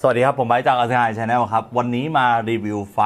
สวัสดีครับ ผมไบร์จากอาเซียนชาแนลครับ วันนี้มารีวิวไฟ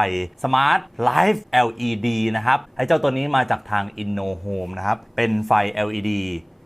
Smart Life LED นะครับ ไอ้เจ้าตัวนี้มาจากทาง InnoHome นะครับ เป็นไฟ LED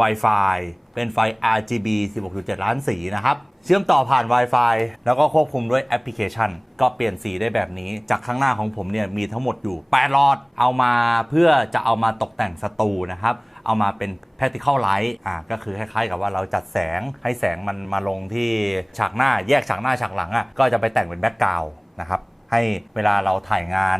Wi-Fi เป็นไฟ RGB 16.7 ล้านสีนะครับ เชื่อมต่อผ่าน Wi-Fi แล้วก็ควบคุมด้วยแอปพลิเคชัน ก็เปลี่ยนสีได้แบบนี้ จากข้างหน้าของผมเนี่ยมีทั้งหมดอยู่ 8 หลอด เอามาเพื่อจะเอามาตกแต่งสตูนะครับ เอามาเป็น practical light อ่าก็คือคล้ายๆกับว่าเราจัดแสงให้แสงมันมาลงที่ฉากหน้าแยกฉากหน้าฉากหลังอะก็จะไปแต่งเป็นแบ็กกราวนะครับให้เวลาเราถ่ายงาน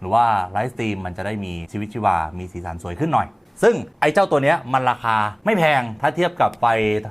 หรือว่าไลฟ์สตรีมมันจะได้มีชีวิตชีวา มีสีสันสวยขึ้นหน่อย ซึ่งไอ้เจ้าตัวนี้มันราคาไม่แพงถ้าเทียบกับไฟ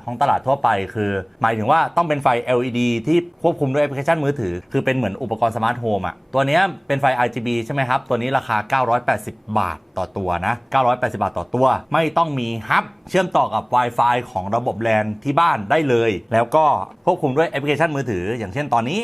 ท้องตลาดทั่วไป คือ หมายถึงว่าต้องเป็นไฟ LED ที่ควบคุมด้วยแอปพลิเคชันมือถือ คือเป็นเหมือนอุปกรณ์สมาร์ทโฮมอะตัวนี้เป็นไฟ RGB ใช่ไหมครับ ตัวนี้ราคา 980 บาทต่อตัวนะ 980 บาทต่อตัว ไม่ต้องมีฮับ เชื่อมต่อกับ Wi-Fi ของระบบแลนที่บ้านได้เลย แล้วก็ควบคุมด้วยแอปพลิเคชันมือถือ อย่างเช่นตอนนี้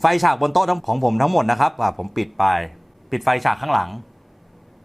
ไฟฉากบนโต๊ะของผมทั้งหมดนะครับผมปิดไป ปิดไฟฉากข้างหลัง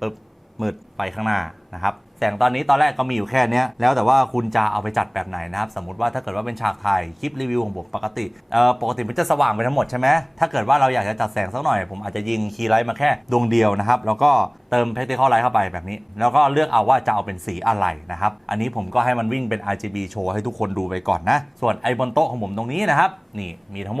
ปึ๊บมืดไปข้างหน้านะครับ แสงตอนนี้ตอนแรกก็มีอยู่แค่เนี้ยแล้วแต่ว่าคุณจะเอาไปจัดแบบไหนนะครับ สมมติว่าถ้าเกิดว่าเป็นฉากถ่ายคลิปรีวิวของผมปกติเอ่อปกติมันจะสว่างไปทั้งหมดใช่ไหมถ้าเกิดว่าเราอยากจะจัดแสงสักหน่อย ผมอาจจะยิงคีย์ไลท์มาแค่ดวงเดียวนะครับ แล้วก็เติม practical light เข้าไปแบบนี้ แล้วก็เลือกเอาว่าจะเอาเป็นสีอะไรนะครับ อันนี้ผมก็ให้มันวิ่งเป็น RGB โชว์ให้ทุกคนดูไปก่อนนะ ส่วนไอ้บนโต๊ะของผมตรงนี้นะครับ นี่มีทั้งห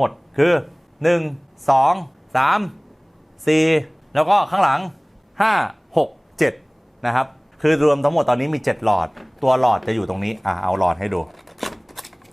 มดคือ 1 2 3 4 แล้วก็ข้างหลัง 5 6 7 นะครับ คือรวมทั้งหมดตอนนี้มี 7 หลอด ตัวหลอดจะอยู่ตรงนี้ อะ เอาหลอดให้ดู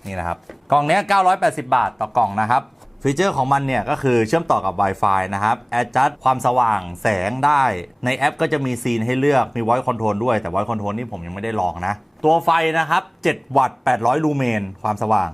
นี่นะครับ กล่องเนี้ย980 บาทต่อกล่องนะครับ ฟีเจอร์ของมันเนี่ยก็คือเชื่อมต่อกับ Wi-Fi นะครับแอดจัดความสว่างแสงได้ ในแอปก็จะมีซีนให้เลือก มี Voice Control ด้วย แต่ Voice Control นี่ผมยังไม่ได้ลองนะ ตัวไฟนะครับ 7 วัตต์ 800 ลูเมน ความสว่าง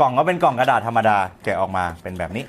กล่องก็เป็นกล่องกระดาษธรรมดา แกะออกมาเป็นแบบนี้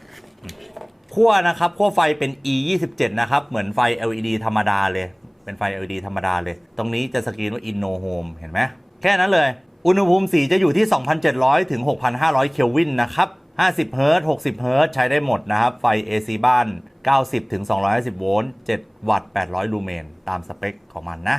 ขั้วนะครับขั้วไฟเป็น e 2 7นะครับ เหมือนไฟ LED ธรรมดาเลย เป็นไฟ LED ธรรมดาเลย ตรงนี้จะสกรีนว่า Inno Home เห็นไหมแค่นั้นเลย อุณหภูมิสีจะอยู่ที่ 2,700 ถึง 6,500 เคลวินนะครับ 50 เฮิร์ตซ์60 เฮิร์ตซ์ใช้ได้หมดนะครับ ไฟ AC บ้าน 90 ถึง 250 โวลต์ 7 วัตต์ 800 ลูเมน ตามสเปคของมันนะ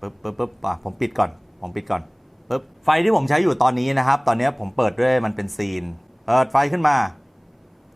ปึ๊บปึ๊บปึ๊บอะผมปิดก่อน ผมปิดก่อนปึ๊บ ไฟที่ผมใช้อยู่ตอนนี้นะครับ ตอนนี้ผมเปิดด้วยมันเป็นซีน เปิดไฟขึ้นมา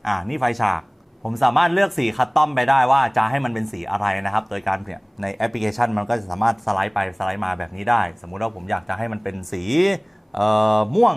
อ่า นี่ไฟฉาก ผมสามารถเลือกสีคัสตอมไปได้ว่าจะให้มันเป็นสีอะไรนะครับ โดยการเนี่ยในแอปพลิเคชันมันก็จะสามารถสไลด์ไปสไลด์มาแบบนี้ได้ สมมุติว่าผมอยากจะให้มันเป็นสีเอ่อม่วง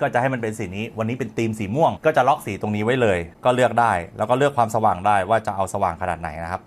ก็จะให้มันเป็นสีนี้ วันนี้เป็นธีมสีม่วง ก็จะล็อกสีตรงนี้ไว้เลย ก็เลือกได้ แล้วก็เลือกความสว่างได้ว่าจะเอาสว่างขนาดไหนนะครับ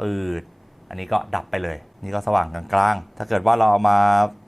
ปืดอันนี้ก็ดับไปเลย นี่ก็สว่างกลางๆ ถ้าเกิดว่าเราเอามา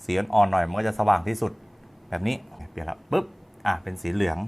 สีอ่อนๆหน่อย มันก็จะสว่างที่สุด แบบนี้ เปลี่ยนแล้วปุ๊บ อะ เป็นสีเหลือง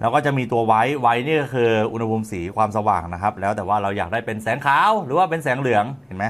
แล้วก็จะมีตัวไว้ไว้นี่ก็คืออุณหภูมิสีความสว่างนะครับ แล้วแต่ว่าเราอยากได้เป็นแสงขาว หรือว่าเป็นแสงเหลืองเห็นไหม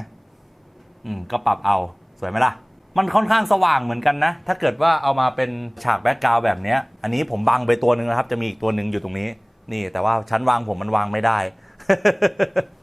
อืมก็ปรับเอาสวยไหมล่ะ มันค่อนข้างสว่างเหมือนกันนะ ถ้าเกิดว่าเอามาเป็นฉากแบ็กกราวแบบนี้อันนี้ผมบังไปตัวหนึ่งนะครับ จะมีอีกตัวหนึ่งอยู่ตรงนี้ นี่ แต่ว่าชั้นวางผมมันวางไม่ได้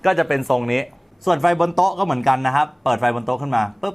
ก็จะเป็นทรงนี้ ส่วนไฟบนโต๊ะก็เหมือนกันนะครับ เปิดไฟบนโต๊ะขึ้นมาปุ๊บ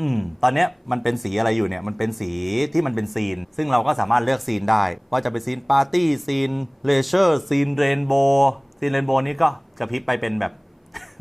อืมตอนเนี้ยมันเป็นสีอะไรอยู่เนี่ยมันเป็นสีที่มันเป็นซีน ซึ่งเราก็สามารถเลือกซีนได้ ว่าจะเป็นซีนปาร์ตี้ซีนเลเชอร์ซีนเรนโบว์ซีนเรนโบว์นี้ก็กระพริบไปเป็นแบบ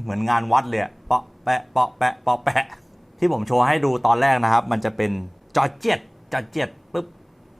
เหมือนงานวัดเลยอะเปาะแปะเปาะแปะเปาะแปะ ที่ผมโชว์ให้ดูตอนแรกนะครับ มันจะเป็นจอเจ็ดจอเจ็ดปุ๊บ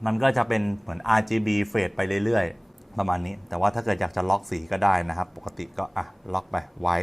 มันก็จะเป็นเหมือน RGB เฟดไปเรื่อยๆ ประมาณนี้ แต่ว่าถ้าเกิดอยากจะล็อกสีก็ได้นะครับ ปกติก็อะล็อกไปไว้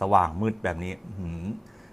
สว่างมืดแบบนี้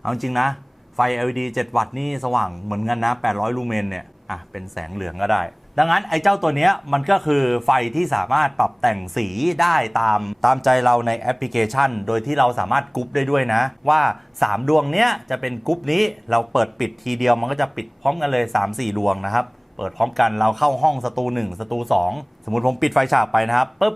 เอาจริงนะ ไฟ LED 7 วัตต์นี่สว่างเหมือนกันนะ 800 ลูเมนเนี่ยอะเป็นแสงเหลืองก็ได้ ดังนั้นไอ้เจ้าตัวเนี้ยมันก็คือไฟที่สามารถปรับแต่งสีได้ตามตามใจเราในแอปพลิเคชัน โดยที่เราสามารถกรุ๊ปได้ด้วยนะ ว่า 3 ดวงเนี้ยจะเป็นกรุ๊ปนี้เราเปิดปิดทีเดียวมันก็จะปิดพร้อมกันเลย 3-4 ดวงนะครับ เปิดพร้อมกันเราเข้าห้องสตู1สตู2สมมติผมปิดไฟฉากไปนะครับปุ๊บ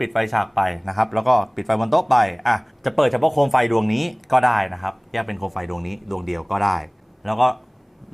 ปิดไฟฉากไปนะครับ แล้วก็ปิดไฟบนโต๊ะไปอะจะเปิดเฉพาะโคมไฟดวงนี้ก็ได้นะครับแยกเป็นโคมไฟดวงนี้ดวงเดียวก็ได้ แล้วก็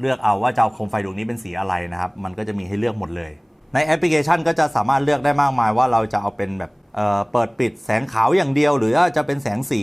เลือกเอาว่าจะเอาโคมไฟดวงนี้เป็นสีอะไรนะครับ มันก็จะมีให้เลือกหมดเลย ในแอปพลิเคชันก็จะสามารถเลือกได้มากมายว่าเราจะเอาเป็นแบบเอ่อเปิดปิดแสงขาวอย่างเดียว หรือจะเป็นแสงสี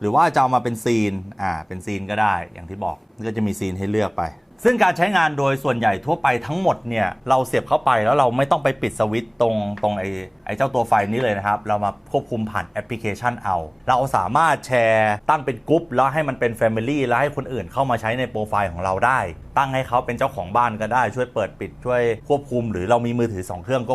หรือว่าจะเอามาเป็นซีนอ่าเป็นซีนก็ได้อย่างที่บอกก็จะมีซีนให้เลือกไป ซึ่งการใช้งานโดยส่วนใหญ่ทั่วไปทั้งหมดเนี่ยเราเสียบเข้าไปแล้วเราไม่ต้องไปปิดสวิตช์ตรงตรงไอ้ไอ้เจ้าตัวไฟนี้เลยนะครับ เรามาควบคุมผ่านแอปพลิเคชันเอา เราสามารถแชร์ตั้งเป็นกลุ่มแล้วให้มันเป็น Family แล้วให้คนอื่นเข้ามาใช้ในโปรไฟล์ของเราได้ ตั้งให้เขาเป็นเจ้าของบ้านก็ได้ช่วยเปิดปิดช่วยควบคุม หรือเรามีมือถือ 2 เครื่องก็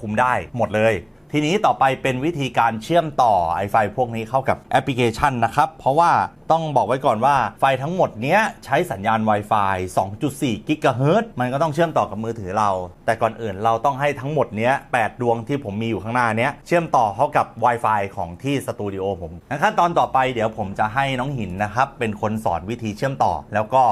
คุมได้หมดเลย ทีนี้ต่อไปเป็นวิธีการเชื่อมต่อไอไฟพวกนี้เข้ากับแอปพลิเคชันนะครับ เพราะว่าต้องบอกไว้ก่อนว่าไฟทั้งหมดเนี้ยใช้สัญญาณ Wi-Fi 2.4 กิกะเฮิรตซ์มันก็ต้องเชื่อมต่อกับมือถือเรา แต่ก่อนอื่นเราต้องให้ทั้งหมดเนี้ย8ดวงที่ผมมีอยู่ข้างหน้าเนี้ยเชื่อมต่อเข้ากับ Wi-Fi ของที่สตูดิโอผมขั้นตอนต่อไปเดี๋ยวผมจะให้น้องหินนะครับ เป็นคนสอนวิธีเชื่อมต่อ แล้วก็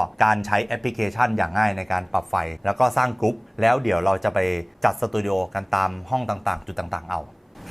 การใช้แอปพลิเคชันอย่างง่ายในการปรับไฟ แล้วก็สร้างกรุ๊ป แล้วเดี๋ยวเราจะไปจัดสตูดิโอกันตามห้องต่างๆ จุดต่างๆ เอา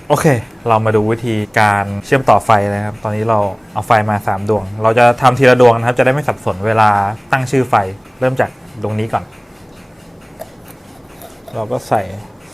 โอเค เรามาดูวิธีการเชื่อมต่อไฟนะครับ ตอนนี้เราเอาไฟมา 3 ดวง เราจะทำทีละดวงนะครับ จะได้ไม่สับสนเวลาตั้งชื่อไฟ เริ่มจากดวงนี้ก่อน เราก็ใส่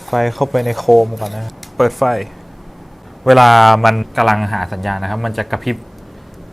ไฟเข้าไปในโคมก่อนนะเปิดไฟ เวลามันกำลังหาสัญญาณนะครับ มันจะกระพริบ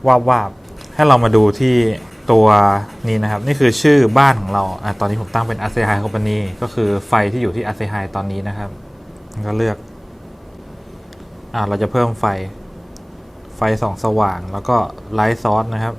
วาบวาบๆให้เรามาดูที่ ตัวนี้นะครับนี่คือชื่อบ้านของเราอะตอนนี้ผมตั้งเป็น a s e h i Company ก็คือไฟที่อยู่ที่ a s e h i ตอนนี้นะครับก็เลือกอ่าเราจะเพิ่มไฟไฟสองสว่าง แล้วก็ไลท์ซอสนะครับ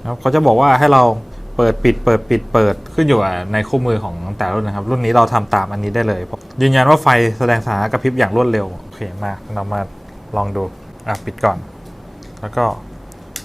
นะครับเขาจะบอกว่าให้เราเปิดปิดเปิดปิดเปิดขึ้นอยู่ในคู่มือของแต่รุ่นนะครับ รุ่นนี้เราทำตามอันนี้ได้เลยยืนยันว่าไฟแสดงสถานะกระพริบอย่างรวดเร็วโอเคมากเรามาลองดูอะปิดก่อน แล้วก็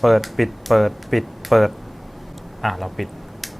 เปิดปิดเปิดปิดเปิด อะเราปิด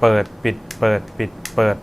เปิดปิดเปิดปิดเปิด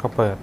ก็เปิด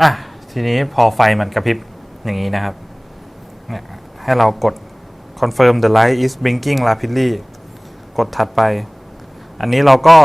อะทีนี้พอไฟมันกระพริบอย่างนี้นะครับ เนี่ยให้เรากด confirm the light is blinking rapidly กดถัดไป อันนี้เราก็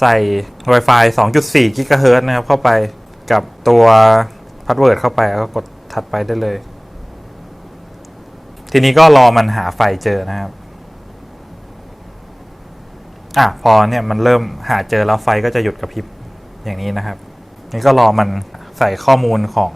ใส่ Wi-Fi 2.4 GHz นะครับ เข้าไปกับตัวพาสเวิร์ดเข้าไปแล้วก็กดถัดไปได้เลย ทีนี้ก็รอมันหาไฟเจอนะครับ อะพอเนี่ยมันเริ่มหาเจอแล้วไฟก็จะหยุดกระพริบอย่างนี้นะครับ นี่ก็รอมันใส่ข้อมูลของ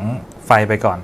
ไฟไปก่อน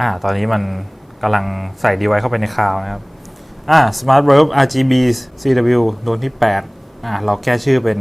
อ่า ตอนนี้มันกำลังใส่ดีไวเข้าไปในคลาวนะครับ อ่า Smart Verb RGB CW โดวงที่ 8 อ่า เราแก้ชื่อเป็น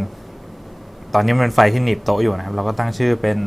ตอนนี้มันเป็นไฟที่หนีบโต๊ะอยู่นะครับ เราก็ตั้งชื่อเป็น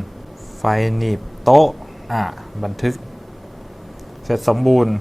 ไฟหนีบโต๊ะ อ่า บันทึก เสร็จสมบูรณ์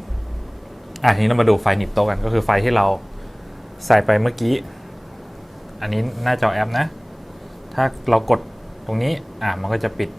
อะทีนี้เรามาดูไฟหนีบโต๊ะกัน ก็คือไฟที่เราใส่ไปเมื่อกี้ อันนี้หน้าจอแอปนะ ถ้าเรากดตรงนี้ อะมันก็จะปิด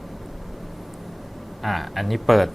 อะอันนี้เปิด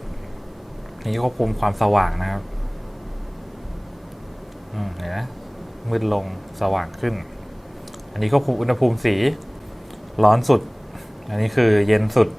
นี่ควบคุมความสว่างนะครับ เห็นไหมมืดลงสว่างขึ้น อันนี้ควบคุมอุณหภูมิสี ร้อนสุด อันนี้คือเย็นสุด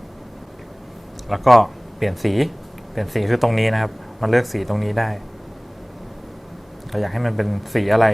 แล้วก็เปลี่ยนสี เปลี่ยนสีคือตรงนี้นะครับ มันเลือกสีตรงนี้ได้เราอยากให้มันเป็นสีอะไร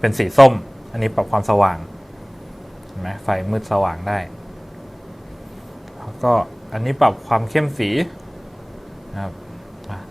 เป็นสีส้ม อันนี้ปรับความสว่าง เห็นไหมไฟมืดสว่างได้ แล้วก็อันนี้ปรับความเข้มสีนะครับ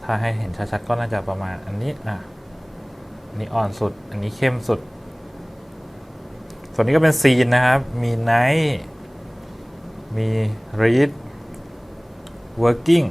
ถ้าให้เห็นชัดๆก็น่าจะประมาณอันนี้อะอันนี้อ่อนสุด อันนี้เข้มสุด ส่วนนี้ก็เป็นซีนนะครับ มีไนท์มีรีด working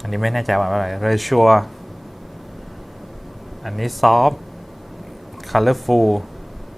อันนี้ไม่แน่ใจว่าอะไร ratio อันนี้ soft colorful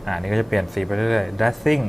อ่านี่ก็จะเปลี่ยนสีไปเรื่อยๆ dressing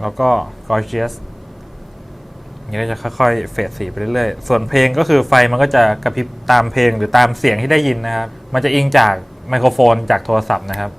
แล้วก็ gorgeous นี่ก็จะค่อยๆเฟดสีไปเรื่อยๆ ส่วนเพลงก็คือไฟมันก็จะกระพริบตามเพลงหรือตามเสียงที่ได้ยินนะครับ มันจะอิงจากไมโครโฟนจากโทรศัพท์นะครับ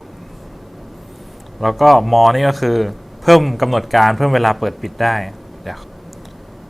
แล้วก็มอนี่ก็คือเพิ่มกำหนดการเพิ่มเวลาเปิดปิดได้เดี๋ยว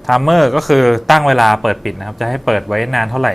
ทามเมอร์ก็คือตั้งเวลาเปิดปิดนะครับ จะให้เปิดไว้นานเท่าไหร่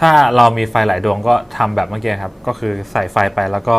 ถ้าเรามีไฟหลายดวงก็ทำแบบเมื่อกี้ครับ ก็คือใส่ไฟไปแล้วก็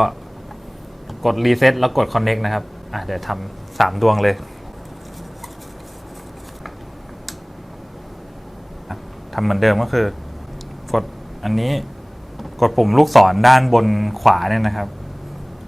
กดรีเซ็ตแล้วกดคอนเน็กนะครับ อะเดี๋ยวทำสามดวงเลยอะทำเหมือนเดิมก็คือกดอันนี้กดปุ่มลูกศรด้านบนขวาเนี่ยนะครับ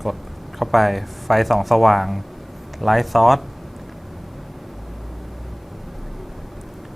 กดเข้าไปไฟสองสว่างไลท์ซอส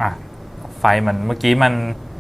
อะไฟมันเมื่อกี้มัน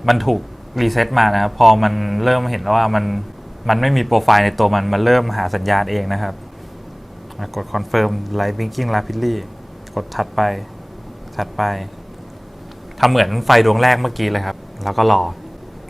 มันถูกรีเซ็ตมานะครับ พอมันเริ่มเห็นแล้วว่ามันมันไม่มีโปรไฟล์ในตัวมัน มันเริ่มหาสัญญาณเองนะครับ กด confirm light blinking rapidly กดถัดไปถัดไป ทำเหมือนไฟดวงแรกเมื่อกี้เลยครับ แล้วก็รอ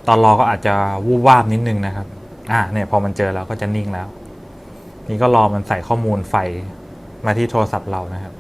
ตอนรอก็อาจจะวูบวาบนิดนึงนะครับ อ่าเนี่ยพอมันเจอแล้วก็จะนิ่งแล้ว นี่ก็รอมันใส่ข้อมูลไฟมาที่โทรศัพท์เรานะครับ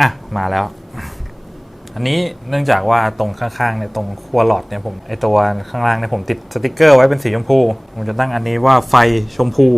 อะมาแล้ว อันนี้เนื่องจากว่าตรงข้างๆเนี่ยตรงขั้วหลอดเนี่ยผมไอตัวข้างล่างเนี่ยผมติดสติกเกอร์ไว้เป็นสีชมพู ผมจะตั้งอันนี้ว่าไฟชมพู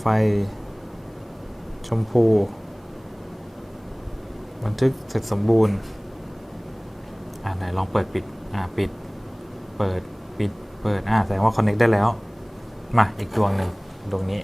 ไฟชมพู บันทึกเสร็จสมบูรณ์ อ่าไหนลองเปิดปิด อ่าปิด เปิดปิด เปิด อ่าแสดงว่าคอนเน็กได้แล้ว มาอีกดวงหนึ่งดวงนี้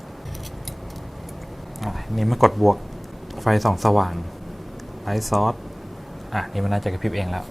อ่านี่มากดบวก ไฟส่องสว่างไลท์ซอสอะนี่มันน่าจะกระพริบเองแล้ว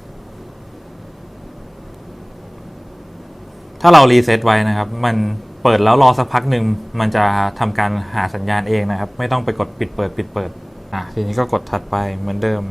ถ้าเรารีเซ็ตไว้นะครับ มันเปิดแล้วรอสักพักหนึ่งมันจะทำการหาสัญญาณเองนะครับ ไม่ต้องไปกดปิดเปิดปิดเปิด อะทีนี้ก็กดถัดไปเหมือนเดิม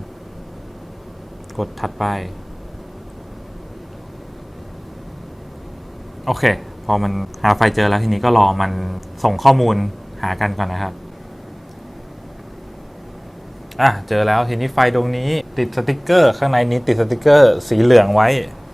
กดถัดไป โอเค พอมันหาไฟเจอแล้วทีนี้ก็รอมันส่งข้อมูลหากันก่อนนะครับอะเจอแล้วทีนี้ไฟดวงนี้ติดสติกเกอร์ ข้างในนี้ติดสติกเกอร์สีเหลืองไว้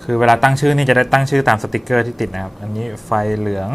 คือเวลาตั้งชื่อนี่จะได้ตั้งชื่อตามสติกเกอร์ที่ติดนะครับ อันนี้ไฟเหลือง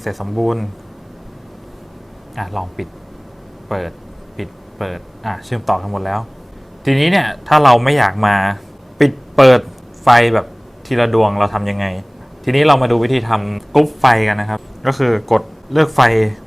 เสร็จสมบูรณ์อะลองปิดเปิดปิด เปิดอะเชื่อมต่อกันหมดแล้ว ทีนี้เนี่ยถ้าเราไม่อยากมาปิดเปิดไฟแบบทีละดวงเราทำยังไง ทีนี้เรามาดูวิธีทำกรุ๊ปไฟกันนะครับ ก็คือกดเลือกไฟ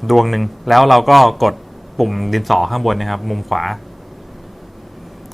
ดวงหนึ่งแล้วเราก็กดปุ่มดินสอข้างบนนะครับ มุมขวา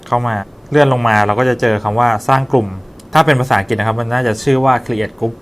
เข้ามาเลื่อนลงมาเราก็จะเจอคำว่าสร้างกลุ่ม ถ้าเป็นภาษาอังกฤษนะครับ มันน่าจะชื่อว่า create group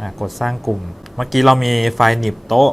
อะกดสร้างกลุ่ม เมื่อกี้เรามีไฟหนีบโต๊ะ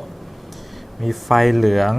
มีไฟเหลือง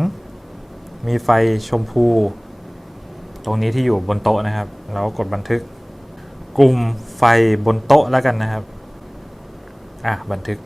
มีไฟชมพู ตรงนี้ที่อยู่บนโต๊ะนะครับ เราก็กดบันทึก กลุ่มไฟบนโต๊ะแล้วกันนะครับ อะบันทึก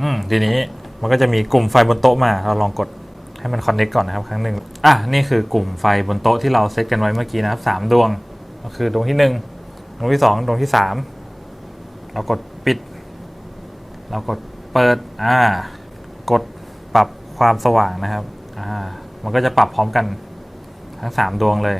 อืมทีนี้มันก็จะมีกลุ่มไฟบนโต๊ะมา เราลองกดให้มันคอนเน c t ก่อนนะครับ ครั้งหนึ่งอะนี่คือกลุ่มไฟบนโต๊ะที่เราเซตกันไว้เมื่อกี้นะครับสามดวง ก็คือดวงที่หนึ่งดวงที่สองดวงที่สามเรากดปิด เรากดเปิด อ่า กดปรับ ความสว่างนะครับอ่ามันก็จะปรับพร้อมกันทั้งสามดวงเลย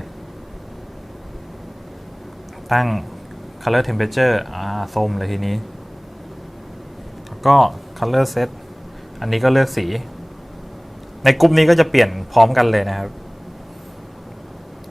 ตั้ง color temperature อ่าส้มเลยทีนี้ แล้วก็ color set อันนี้ก็เลือกสี ในกลุ่มนี้ก็จะเปลี่ยนพร้อมกันเลยนะครับ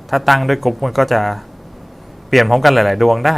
ถ้าตั้งด้วยกลุ่มมันก็จะเปลี่ยนพร้อมกันหลาย ๆ ดวงได้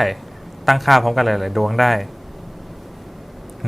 ตั้งค่าพร้อมกันหลาย ๆ ดวงได้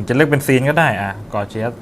จะเลือกเป็นซีนก็ได้อะกอเชียส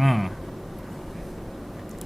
อืม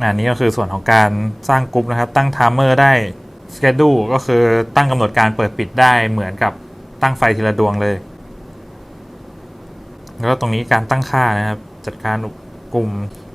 อันนี้ก็คือส่วนของการสร้างกลุ่มนะครับ ตั้งไทม์เมอร์ได้ schedule ก็คือตั้งกำหนดการเปิดปิดได้เหมือนกับตั้งไฟทีละดวงเลย แล้วก็ตรงนี้การตั้งค่านะครับ จัดการกลุ่ม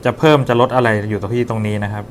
จะเพิ่มจะลดอะไรอยู่ตรงที่ตรงนี้นะครับ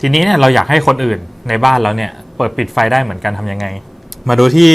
ทีนี้เนี่ยเราอยากให้คนอื่นในบ้านเราเนี่ย เปิดปิดไฟได้เหมือนกันทำยังไง มาดูที่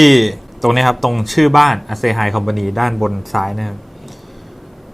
ตรงนี้ครับ ตรงชื่อบ้าน a s e h i Company ด้านบนซ้ายนะครับ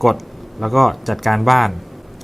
กดแล้วก็จัดการบ้าน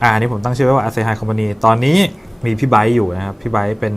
อ่าอันนี้ผมตั้งชื่อไว้ว่า a s e h i Company ตอนนี้มีพี่ไบร์อยู่นะครับ พี่ไบร์เป็น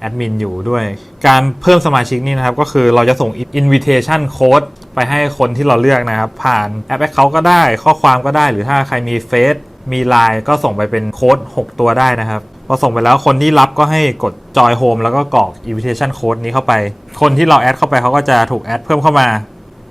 แอดมินอยู่ด้วย การเพิ่มสมาชิกนี่นะครับ ก็คือเราจะส่ง invitation code ไปให้คนที่เราเลือกนะครับ ผ่านแอปแอคเคาท์ก็ได้ข้อความก็ได้ หรือถ้าใครมีเฟซมีไลน์ก็ส่งไปเป็นโค้ด6 ตัวได้นะครับพอส่งไปแล้วคนที่รับก็ให้กด join home แล้วก็กรอก invitation code นี้เข้าไป คนที่เราแอดเข้าไปเขาก็จะถูกแอดเพิ่มเข้ามา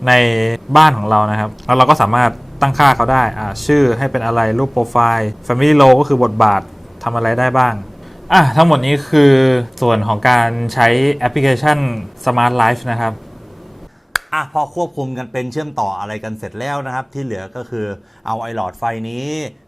ในบ้านของเรานะครับ แล้วเราก็สามารถ ตั้งค่าเขาได้อ่าชื่อให้เป็นอะไรรูปโปรไฟล์ family Row ก็คือบทบาททำอะไรได้บ้างอะทั้งหมดนี้คือส่วนของการใช้แอปพลิเคชัน Smart Life นะครับ อะพอควบคุมกันเป็นเชื่อมต่ออะไรกันเสร็จแล้วนะครับ ที่เหลือก็คือเอาไอหลอดไฟนี้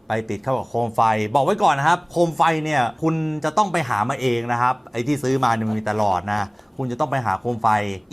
ไปติดเข้ากับโคมไฟ บอกไว้ก่อนนะครับ โคมไฟเนี่ยคุณจะต้องไปหามาเองนะครับ ไอที่ซื้อมาเนี่ยมันมีตลอดนะ คุณจะต้องไปหาโคมไฟ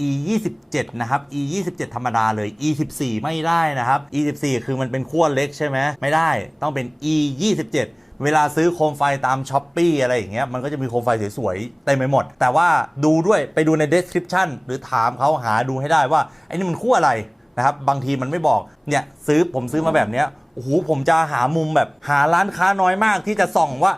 e 2 7นะครับ e 2 7ธรรมดาเลย e 1 4ไม่ได้นะครับ e 1 4คือมันเป็นขั้วเล็กใช่ไหมไม่ได้ต้องเป็น e 2 7 เวลาซื้อโคมไฟตามช้อปปีอะไรอย่างเงี้ยมันก็จะมีโคมไฟสวยๆเต็มไปหมด แต่ว่าดูด้วยไปดูใน description หรือถามเขาหาดูให้ได้ว่าไอ้นี่มันคู่อะไรนะครับบางทีมันไม่บอกเนี่ยซื้อผมซื้อมาแบบเนี้ยโอ้โหผมจะหามุมแบบหาร้านค้าน้อยมากที่จะส่องว่า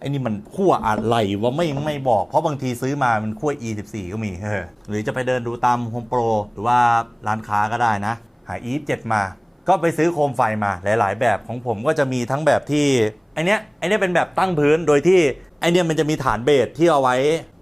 ไอ้นี่มันขั้วอะไรว่าไม่ไม่บอก เพราะบางทีซื้อมามันขั้ว e 1 4ก็มีเออหรือจะไปเดินดูตาม Home Pro หรือว่าร้านค้าก็ได้นะ หา e 7มา ก็ไปซื้อโคมไฟมาหลาย ๆ แบบของผมก็จะมีทั้งแบบที่ ไอเนี้ยไอเนี้ยเป็นแบบตั้งพื้นโดยที่ไอเนี้ยมันจะมีฐานเบสที่เอาไว้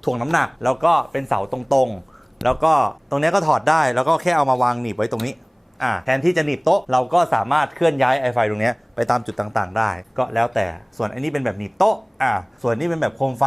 ถ่วงน้ำหนัก แล้วก็เป็นเสาตรงๆ แล้วก็ตรงเนี้ยก็ถอดได้แล้วก็แค่เอามาวางหนีบไว้ตรงนี้อ่าแทนที่จะหนีบโต๊ะเราก็สามารถเคลื่อนย้ายไอไฟตรงเนี้ยไปตามจุดต่างๆ ได้ ก็แล้วแต่ส่วนอันนี้เป็นแบบหนีบโต๊ะอ่าส่วนนี้เป็นแบบโคมไฟ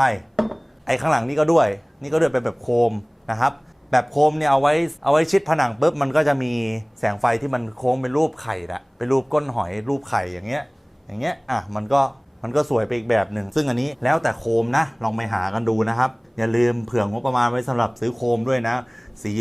ไอข้างหลังนี่ก็ด้วย นี่ก็ด้วยเป็นแบบโคมนะครับแบบโคมเนี่ยเอาไว้เอาไว้ชิดผนังปุ๊บมันก็จะมีแสงไฟที่มันโค้งเป็นรูปไข่ละเป็นรูปก้นหอยรูปไข่อย่างเงี้ย อย่างเงี้ยอะมันก็มันก็สวยไปอีกแบบหนึ่ง ซึ่งอันนี้แล้วแต่โคมนะ ลองไปหากันดูนะครับ อย่าลืมเผื่องบประมาณไว้สำหรับซื้อโคมด้วยนะ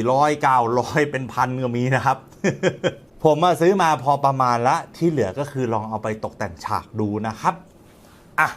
400 900 เป็นพันก็มีนะครับ ผมมาซื้อมาพอประมาณละที่เหลือก็คือลองเอาไปตกแต่งฉากดูนะครับ อะ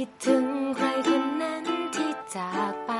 คิดถึงใครคนนั้นที่จากไป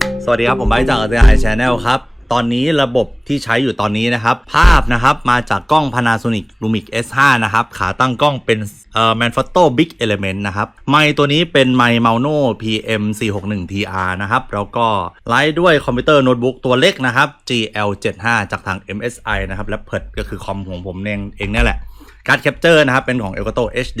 สวัสดีครับ ผมไบร์ทจากอาเซียนไอชแนลครับ ตอนนี้ระบบที่ใช้อยู่ตอนนี้นะครับ ภาพนะครับมาจากกล้อง Panasonic Lumix S5 นะครับ ขาตั้งกล้องเป็นเอ่อ Manfrotto Big Element นะครับ ไมค์ตัวนี้เป็นไมค์ Mauno PM 461 TR นะครับ แล้วก็ไลฟ์ด้วยคอมพิวเตอร์โน้ตบุ๊กตัวเล็กนะครับ GL75 จากทาง MSI นะครับและเพิดก็คือคอมของผมเองเองเนี่ยแหละการ์ดแคปเจอร์นะครับ เป็นของ Elgato HD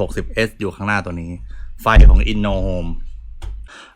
60S อยู่ข้างหน้าตัวนี้ ไฟของ InnoHome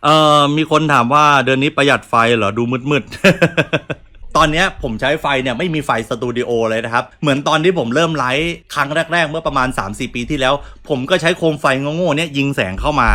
เอ่อมีคนถามว่าเดือนนี้ประหยัดไฟเหรอ ดูมืดๆ ตอนนี้ผมใช้ไฟเนี่ยไม่มีไฟสตูดิโอเลยนะครับ เหมือนตอนที่ผมเริ่มไลฟ์ครั้งแรก ๆ เมื่อประมาณ 3-4 ปีที่แล้ว ผมก็ใช้โคมไฟโง่ๆเนี่ยยิงแสงเข้ามา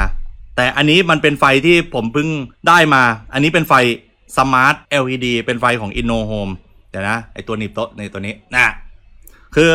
แต่อันนี้มันเป็นไฟที่ผมเพิ่งได้มา อันนี้เป็นไฟสมาร์ท LED เป็นไฟของ InnoHome เดี๋ยวนะไอตัวหนีบโต๊ะในตัวนี้นะคือ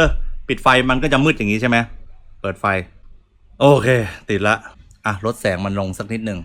ปิดไฟมันก็จะมืดอย่างนี้ใช่ไหมเปิดไฟ โอเค ติดละอะลดแสงมันลงสักนิดหนึ่ง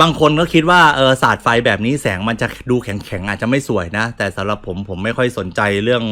บางคนก็คิดว่าเออศาสตร์ไฟแบบนี้แสงมันจะดูแข็งๆอาจจะไม่สวยนะ แต่สำหรับผมผมไม่ค่อยสนใจเรื่อง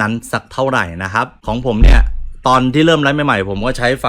นั้นสักเท่าไหร่นะครับ ของผมเนี่ยตอนที่เริ่มไลฟ์ใหม่ๆ ผมก็ใช้ไฟ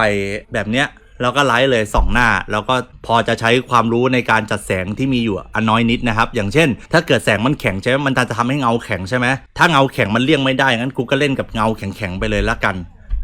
แบบเนี้ยแล้วก็ไลฟ์เลยสองหน้า แล้วก็พอจะใช้ความรู้ในการจัดแสงที่มีอยู่อันน้อยนิดนะครับ อย่างเช่น ถ้าเกิดแสงมันแข็งใช่ไหมมันจะทำให้เงาแข็งใช่ไหมถ้าเงาแข็งมันเลี่ยงไม่ได้งั้นกูก็เล่นกับเงาแข็งๆไปเลยละกัน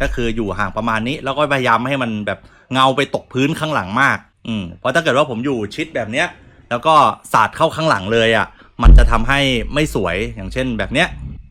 ก็คืออยู่ห่างประมาณนี้ แล้วก็พยายามให้มันแบบเงาไปตกพื้นข้างหลังมาก อืมเพราะถ้าเกิดว่าผมอยู่ชิดแบบเนี้ย แล้วก็สาดเข้าข้างหลังเลยอะ่ะ มันจะทำให้ไม่สวยอย่างเช่นแบบเนี้ย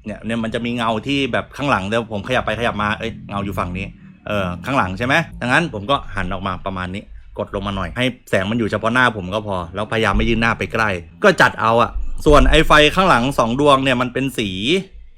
เนี่ยเนี่ยมันจะมีเงาที่แบบข้างหลังเดี๋ยวผมขยับไปขยับมาเอ้ยเงาอยู่ฝั่งนี้เออข้างหลังใช่ไหมดังนั้นผมก็หันออกมาประมาณนี้กดลงมาหน่อย ให้แสงมันอยู่เฉพาะหน้าผมก็พอ แล้วพยายามไม่ยืนหน้าไปใกล้ ก็จัดเอาอะ่ะส่วนไอไฟข้างหลังสองดวงเนี่ยมันเป็นสี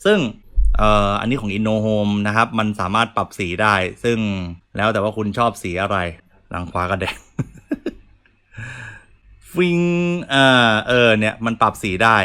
ซึ่งเอ่ออันนี้ของ InnoHome นะครับ มันสามารถปรับสีได้ ซึ่งแล้วแต่ว่าคุณชอบสีอะไรหลังขวาก็แดง ฟิงอ่าเออเนี่ยมันปรับสีได้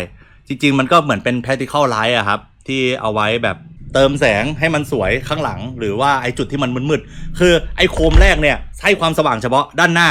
จริง ๆ มันก็เหมือนเป็น practical light อะครับ ที่เอาไว้แบบเติมแสงให้มันสวยข้างหลัง หรือว่าไอจุดที่มันมืดๆคือไอโคมแรกเนี่ยให้ความสว่างเฉพาะด้านหน้า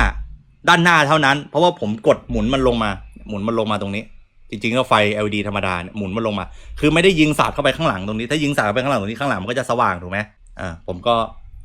ด้านหน้าเท่านั้น เพราะว่าผมกดหมุนมันลงมา หมุนมันลงมาตรงนี้ จริงๆก็ไฟ LED ธรรมดาเนี่ยหมุนมันลงมา คือไม่ได้ยิงสาดเข้าไปข้างหลังตรงนี้ ถ้ายิงสาดเข้าไปข้างหลังตรงนี้ข้างหลังมันก็จะสว่างถูกไหมอ่าผมก็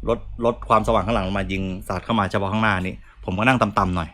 ลดลดความสว่างข้างหลังลงมายิงสาดเข้ามาเฉพาะข้างหน้านี่ผมก็นั่งต่ำๆหน่อย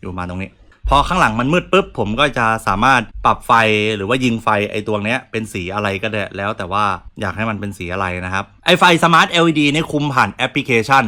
อยู่มาตรงนี้ พอข้างหลังมันมืดปุ๊บผมก็จะสามารถปรับไฟหรือว่ายิงไฟไอตัวเนี้ยเป็นสีอะไรก็ได้แล้วแต่ว่าอยากให้มันเป็นสีอะไรนะครับ ไอไฟสมาร์ท LED นี่คุมผ่านแอปพลิเคชัน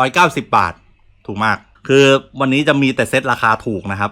890 บาท ถูกมาก คือวันนี้จะมีแต่เซตราคาถูกนะครับ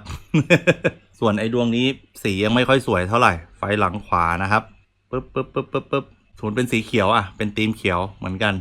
ส่วนไอดวงนี้สียังไม่ค่อยสวยเท่าไหร่ ไฟหลังขวานะครับปึ๊บปึ๊บปึ๊บปึ๊บปึ๊บสมมติเป็นสีเขียวอะ เป็นธีมเขียวเหมือนกัน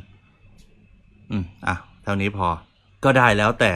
อืมอะเท่านี้พอ ก็ได้แล้วแต่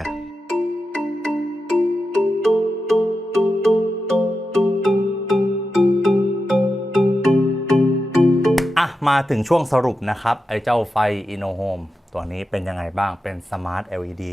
มาถึงช่วงสรุปนะครับไอ้เจ้าไฟอินโนโฮม ตัวนี้เป็นยังไงบ้างเป็น Smart LED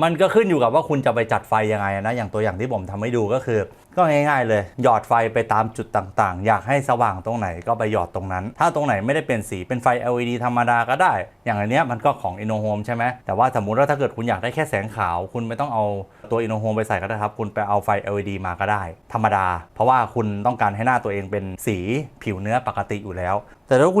มันก็ขึ้นอยู่กับว่าคุณจะไปจัดไฟยังไงนะ อย่างตัวอย่างที่ผมทำให้ดูก็คือ ก็ง่ายๆเลย หยอดไฟไปตามจุดต่างๆ อยากให้สว่างตรงไหนก็ไปหยอดตรงนั้น ถ้าตรงไหนไม่ได้เป็นสีเป็นไฟ LED ธรรมดาก็ได้ อย่างอันเนี้ยมันก็ของ InnoHome ใช่ไหมแต่ว่าสมมุติว่าถ้าเกิดคุณอยากได้แค่แสงขาว คุณไม่ต้องเอาตัว InnoHome ไปใส่ก็ได้ครับ คุณไปเอาไฟ LED มาก็ได้ ธรรมดา เพราะว่าคุณต้องการให้หน้าตัวเองเป็นสีผิวเนื้อปกติอยู่แล้ว แต่ถ้าคุ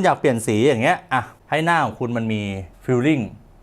ณอยากเปลี่ยนสีอย่างเงี้ยอะ ให้หน้าของคุณมันมีฟิลลิ่ง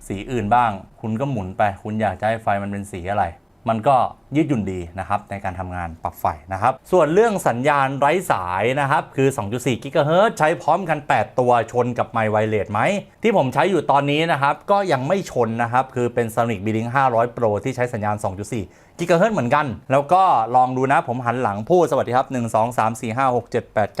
สีอื่นบ้าง คุณก็หมุนไป คุณอยากจะให้ไฟมันเป็นสีอะไร มันก็ยืดหยุ่นดีนะครับในการทำงานปรับไฟนะครับ ส่วนเรื่องสัญญาณไร้สายนะครับ คือ 2.4 กิกะเฮิรตซ์ใช้พร้อมกัน 8 ตัวชนกับไมค์ไวเลสไหม ที่ผมใช้อยู่ตอนนี้นะครับ ก็ยังไม่ชนนะครับ คือเป็น Sonic B-Link 500 Pro ที่ใช้สัญญาณ 2.4 กิกะเฮิรตซ์เหมือนกัน แล้วก็ลองดูนะผมหันหลังพูดสวัสดีครับ 1 2 3 4 5 6 7 8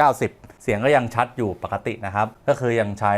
9 10 เสียงก็ยังชัดอยู่ปกตินะครับ ก็คือยังใช้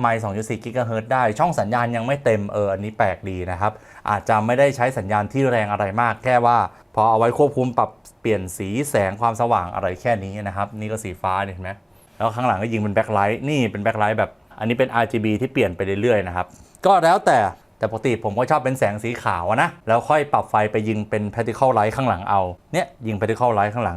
ไมค์2.4กิกะเฮิรตซ์ได้ ช่องสัญญาณยังไม่เต็มเอออันนี้แปลกดีนะครับ อาจจะไม่ได้ใช้สัญญาณที่แรงอะไรมาก แค่ว่า พอเอาไว้ควบคุมปรับเปลี่ยนสีแสงความสว่างอะไรแค่นี้นะครับ นี่ก็สีฟ้าเนี่ยเห็นไหมแล้วข้างหลังก็ยิงเป็นแบ็คไลท์นี่เป็นแบ็คไลท์แบบอันนี้เป็น RGB ที่เปลี่ยนไปเรื่อยๆนะครับก็แล้วแต่แต่ปกติผมก็ชอบเป็นแสงสีขาวนะ แล้วค่อยปรับไฟไปยิงเป็น particle light ข้างหลังเอา เนี่ยยิง particle light ข้างหลัง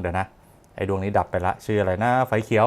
เดี๋ยวนะ ไอ้ดวงนี้ดับไปละชื่ออะไรนะไฟเขียว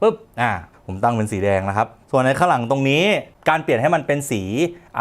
ปุ๊บอ่าผมตั้งเป็นสีแดงนะครับ ส่วนในข้างหลังตรงนี้การเปลี่ยนให้มันเป็นสี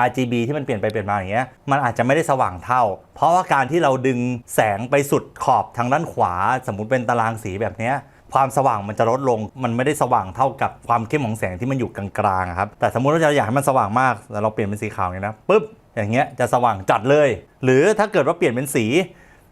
RGB ที่มันเปลี่ยนไปเปลี่ยนมาอย่างเงี้ยมันอาจจะไม่ได้สว่างเท่า เพราะว่าการที่เราดึงแสงไปสุดขอบทางด้านขวา สมมุติเป็นตารางสีแบบเนี้ยความสว่างมันจะลดลง มันไม่ได้สว่างเท่ากับความเข้มของแสงที่มันอยู่กลางๆครับ แต่สมมุติว่าเราอยากให้มันสว่างมากแล้วเราเปลี่ยนเป็นสีขาวอย่างนี้นะปุ๊บ อย่างเงี้ยจะสว่างจัดเลย หรือถ้าเกิดว่าเปลี่ยนเป็นสี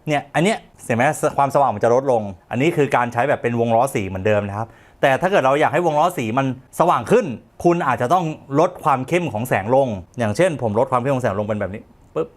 เนี่ยอันเนี้ยเห็นไหมความสว่างมันจะลดลง อันนี้คือการใช้แบบเป็นวงล้อสีเหมือนเดิมนะครับ แต่ถ้าเกิดเราอยากให้วงล้อสีมันสว่างขึ้น คุณอาจจะต้องลดความเข้มของแสงลง อย่างเช่น ผมลดความเข้มของแสงลงเป็นแบบนี้ปุ๊บ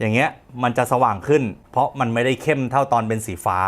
อย่างเงี้ยมันจะสว่างขึ้น เพราะมันไม่ได้เข้มเท่าตอนเป็นสีฟ้า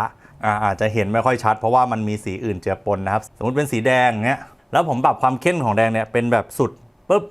อาอาจจะเห็นไม่ค่อยชัด เพราะว่ามันมีสีอื่นเจือปนนะครับ สมมติเป็นสีแดงเนี้ยแล้วผมปรับความเข้มของแดงเนี่ยเป็นแบบสุดปุ๊บ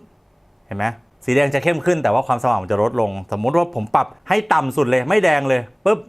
เห็นไหม สีแดงจะเข้มขึ้นแต่ว่าความสว่างมันจะลดลง สมมุติว่าผมปรับให้ต่ำสุดเลย ไม่แดงเลยปุ๊บ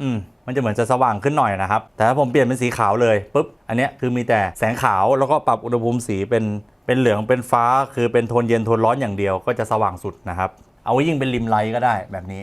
อืมมันจะเหมือนจะสว่างขึ้นหน่อยนะครับ แต่ถ้าผมเปลี่ยนเป็นสีขาวเลยปุ๊บอันนี้คือมีแต่แสงขาวแล้วก็ปรับอุณหภูมิสีเป็นเป็นเหลืองเป็นฟ้า คือเป็นโทนเย็นโทนร้อนอย่างเดียวก็จะสว่างสุดนะครับ เอาไว้ยิ่งเป็นริมไลท์ก็ได้แบบนี้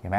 เห็นไหม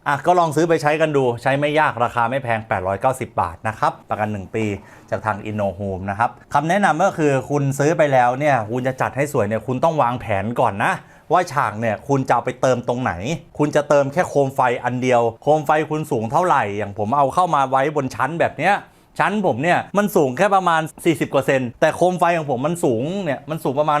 อะก็ลองซื้อไปใช้กันดู ใช้ไม่ยากราคาไม่แพง 890 บาทนะครับ ประกัน 1 ปีจากทาง InnoHome นะครับคำแนะนำก็คือคุณซื้อไปแล้วเนี่ยคุณจะจัดให้สวยเนี่ยคุณต้องวางแผนก่อนนะว่าฉากเนี่ยคุณจะไปเติมตรงไหน คุณจะเติมแค่โคมไฟอันเดียว โคมไฟคุณสูงเท่าไหร่ อย่างผมเอาเข้ามาไว้บนชั้นแบบเนี้ยชั้นผมเนี่ยมันสูงแค่ประมาณ 40 กว่าเซนแต่โคมไฟของผมมันสูงเนี่ยมันสูงประมาณ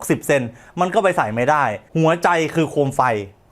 60 เซนมันก็ไปใส่ไม่ได้ หัวใจคือโคมไฟ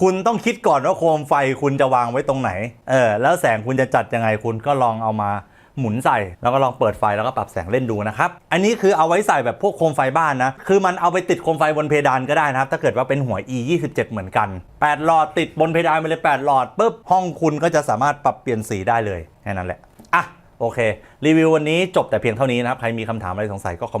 คุณต้องคิดก่อนว่าโคมไฟคุณจะวางไว้ตรงไหน เออ แล้วแสงคุณจะจัดยังไงคุณก็ลองเอามาหมุนใส่ แล้วก็ลองเปิดไฟแล้วก็ปรับแสงเล่นดูนะครับ อันนี้คือเอาไว้ใส่แบบพวกโคมไฟบ้านนะ คือมันเอาไปติดโคมไฟบนเพดานก็ได้นะครับ ถ้าเกิดว่าเป็นหัว e 2 7เหมือนกัน 8 หลอดติดบนเพดานไปเลย 8 หลอดปุ๊บห้องคุณก็จะสามารถปรับเปลี่ยนสีได้เลยแค่นั้นแหละ อะโอเค รีวิววันนี้จบแต่เพียงเท่านี้นะครับ ใครมีคำถามอะไรสงสัยก็คอม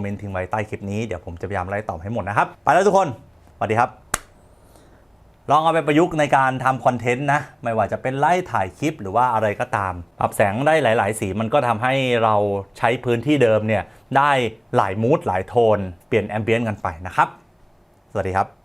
เมนต์ทิ้งไว้ใต้คลิปนี้ เดี๋ยวผมจะพยายามไล่ตอบให้หมดนะครับ ไปแล้วทุกคน สวัสดีครับ ลองเอาไปประยุกต์ในการทำคอนเทนต์นะ ไม่ว่าจะเป็นไลฟ์ถ่ายคลิปหรือว่าอะไรก็ตาม ปรับแสงได้หลาย ๆ สีมันก็ทำให้เราใช้พื้นที่เดิมเนี่ยได้หลายมูดหลายโทน เปลี่ยนแอมเบียนต์กันไปนะครับ สวัสดีครับ